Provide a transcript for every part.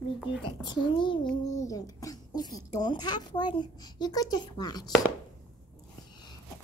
Read you the teeny weeny. If you don't have one, you could just watch.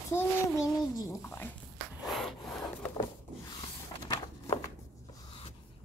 Teeny weeny unicorn.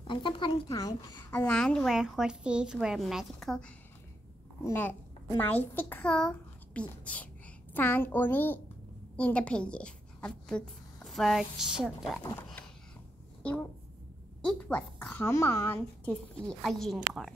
Once upon a time, a land where horses were magical, ma- mythical beach, found only in the pages of books for children. It, it was common to see a unicorn,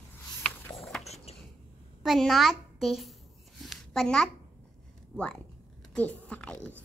but not this, but not one this size.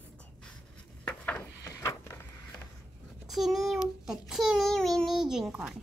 Teeny, the teeny weeny unicorn.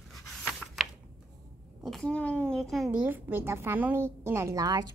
The teeny weeny unicorn lived with a family in a large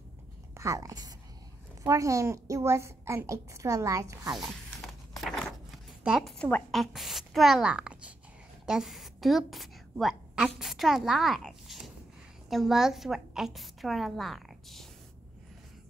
palace. For him, it was an extra large palace. Steps were extra large. The stoops were extra large. The rugs were extra large.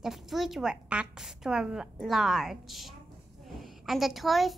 The food were extra large. And the toys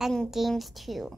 and games too.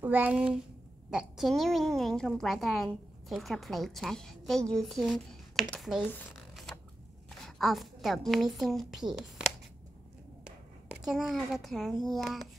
When the teeny weeny unicorn brother and sister played chess, they used him to place of the missing piece. Can I have a turn? He asked.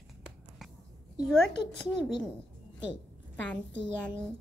You're the teeny weeny, they Fancy Annie.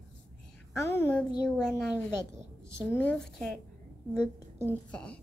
I'll move you when I'm ready. She moved her book instead.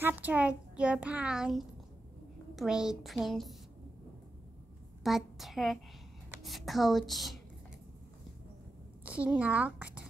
Captured your pound, braid prince, butter scotch. He knocked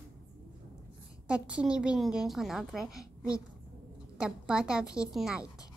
the teeny weeny unicorn over with the butt of his knife.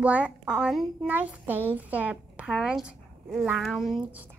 One on nice days, their parents lounged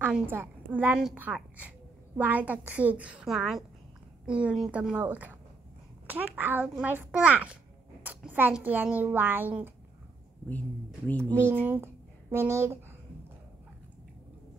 on the ramparts while the kids swam in the moat. Check out my splash, Fancy Annie whined, Wind, wind. wind, whinnied,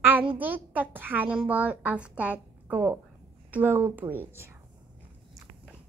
and did the cannonball of that go- drawbridge.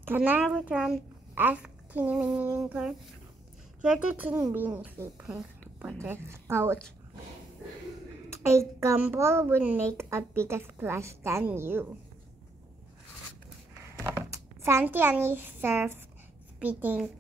Can I return? asked Teeny Weeny Unicorn. You're the teeny weeny, said Prince Butter Coach. A gumball would make a bigger splash than you. Fancy Annie served, spitting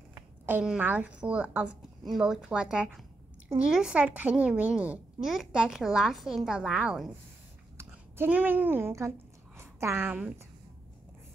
a mouthful of moat water. You are Teeny Weeny. You get lost in the lounge. Teeny Weeny Unicorn stamped,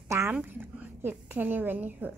stamped his Teeny Weeny hoof.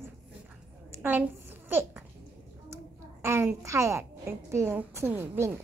I'm sick and tired of being teeny weeny.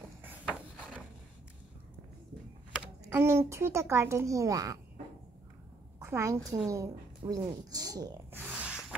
And into the garden he ran, crying teeny weeny cheers.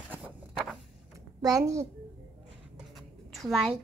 When he tried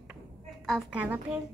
of galloping,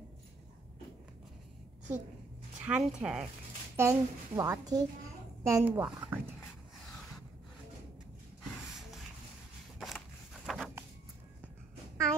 he cantered, then walked, then walked.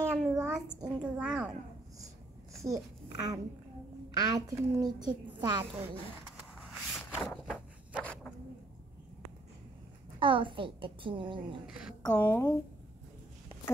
Am lost in the round, he um, admitted sadly. Oh, said the teeny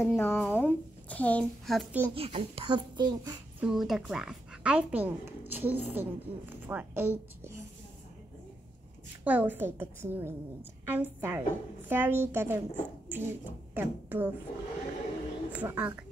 gnome came huffing and puffing through the grass. I've been chasing you for ages. Oh, said the teeny. I'm sorry. Sorry doesn't fit the bull frog,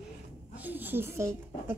she said, the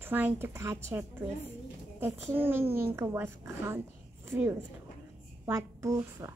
trying to catch her breath. The weeny unicorn was confused. What bullfrog?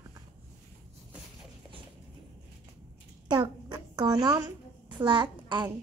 The gnome plucked and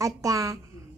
a da-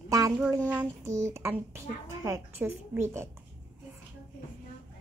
dandelion seed and picked her tooth with it.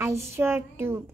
I sure do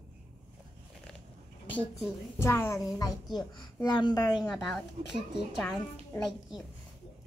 pity giant like you, lumbering about, pity giants like you,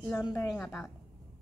lumbering about.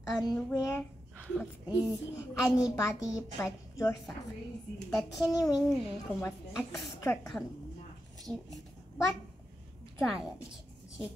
Unaware of anybody but yourself. The teeny unicorn was extra confused. What giant? She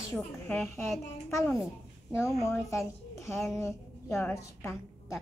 shook her head. Follow me. No more than ten yards back. The,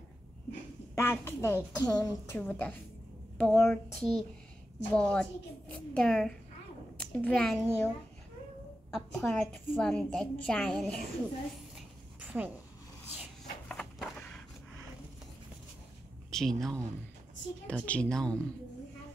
back they came to the sporty water brand new apart from the giant print. Genome. The genome.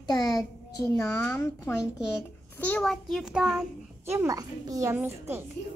The genome pointed, See what you've done? You must be a mistake.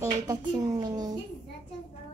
Say the teeny weeny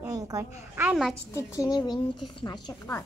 unicorn. I marched the teeny weeny to smash it on.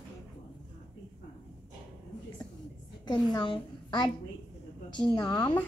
The non uh, genome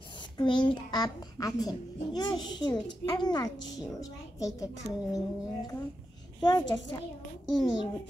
screamed up at him. You're huge. I'm not huge. Said the teeny weeny. You're just a teeny,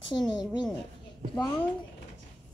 teeny weeny. Wrong,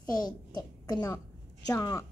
said the gno- John.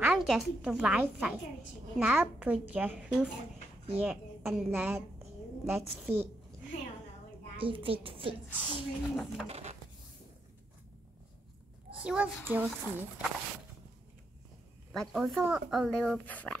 I'm just the right size. Now put your hoof here and let let's see if it fits. He was guilty, but also a little proud.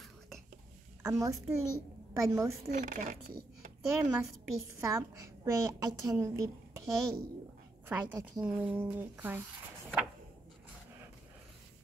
Uh, mostly, but mostly guilty. There must be some way I can repay you, cried the tin unicorn.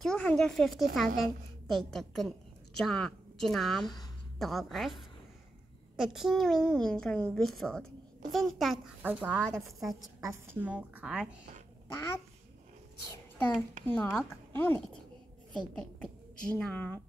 250,000 data genome dollars. The weeny unicorn whistled. Isn't that a lot of such a small car? That's the knock on it, said the genome.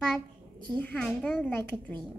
But he handled like a dream.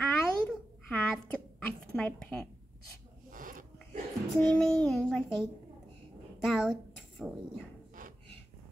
I'll have to ask my parents. The teeny unicorn said doubtfully.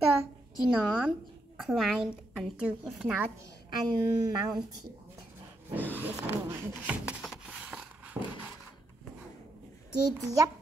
The genome climbed onto his snout and mounted his horn. Giddy up.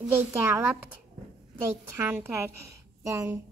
They galloped, they cantered, then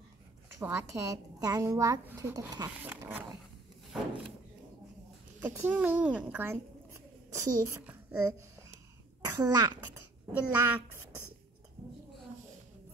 trotted, then walked to the castle. The king unicorn teeth uh, clacked. Relaxed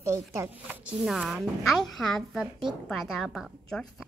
say the genome. I have a big brother about your size.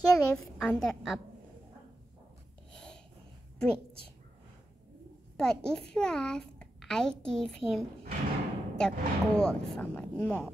He lives under a bridge. But if you ask, I give him the gold from my mom.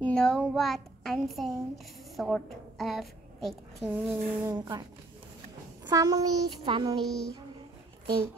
Know what I'm saying? Sort of a teeny Family, family, the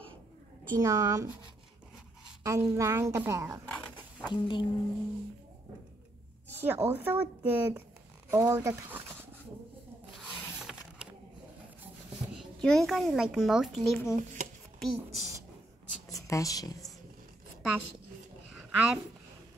genome, and rang the bell. Ding ding. She also did all the talking. Unicorn, like most living speech Species. species, I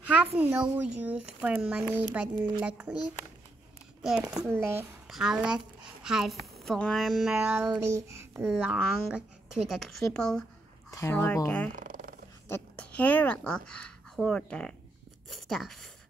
have no use for money, but luckily their palace has formerly belonged to the triple Terrible. hoarder, the terrible hoarder stuff.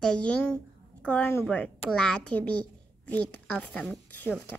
The unicorn were glad to be rid of some culture.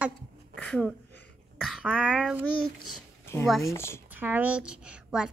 A carriage was Carriage. carriage was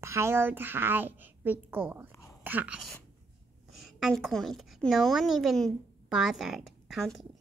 piled high with gold, cash, and coins. No one even bothered counting.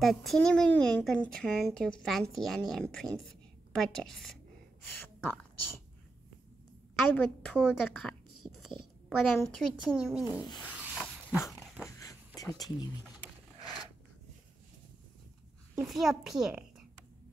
The teeny weeny unicorn turned to Fancy and Prince Butters Scotch. I would pull the card, he said, but I'm too teeny weeny. Too teeny weeny. If you appeared,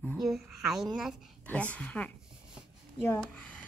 Hmm? Your Highness, your, That's- hi-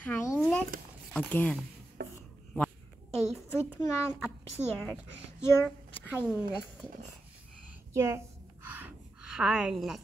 your Highness, Again. a footman appeared. Your Highnesses, your harnesses.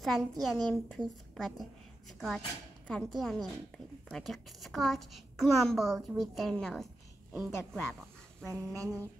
Fancy and improved butterscotch. Fancy and improved butterscotch grumbled with their nose in the gravel when many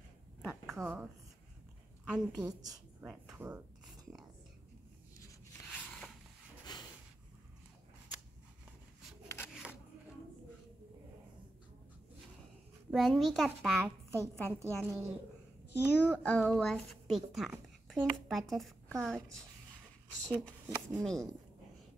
buckles and beach were pulled When we get back, said Fantiani, you owe us big time. Prince Butterscotch shook his mane.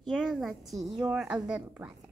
You're lucky you're a little brother.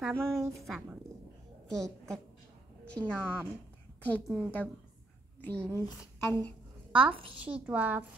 Family, family, said the genome, taking the beans, and off she drove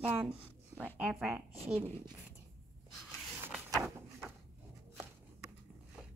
them wherever she lived.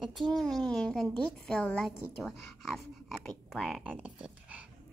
The teeny weeny unicorn did feel lucky to have a big brother and a sister.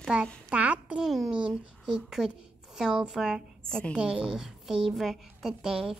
But that didn't mean he could savor the Savor. day, savor the days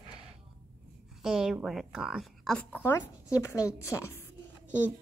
they were gone. Of course, he played chess. He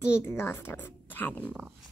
did lots of cannonballs.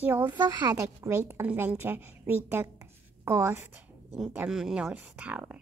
He also had a great adventure with the ghost in the North Tower.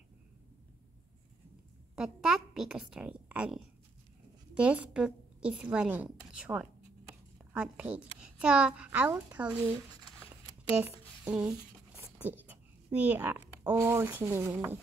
But that's bigger story, and this book is running short on page. So I will tell you this instead. We are all teeny.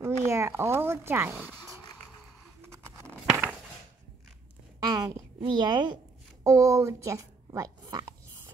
We are all giant. And we are all just right size.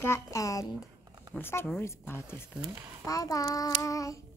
The end. What story is about this book? Bye bye.